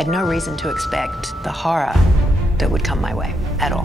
I had no reason to expect the horror that would come my way at all.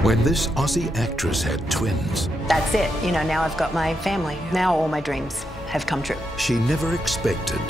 When this Aussie actress had twins, That's it. You know, now I've got my family. Now all my dreams have come true. she never expected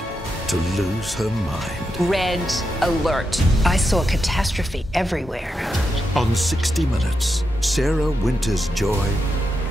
to lose her mind. Red alert. I saw catastrophe everywhere. On 60 Minutes, Sarah Wynter's joy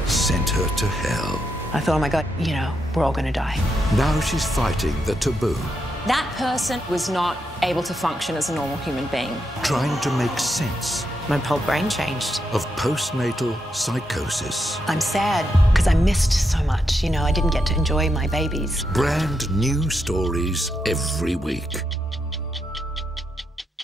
sent her to hell. I thought, oh my God, you know, we're all going to die. Now she's fighting the taboo, That person was not able to function as a normal human being. trying to make sense My whole brain changed. of postnatal psychosis. I'm sad because I missed so much. You know, I didn't get to enjoy my babies. Brand new stories every week.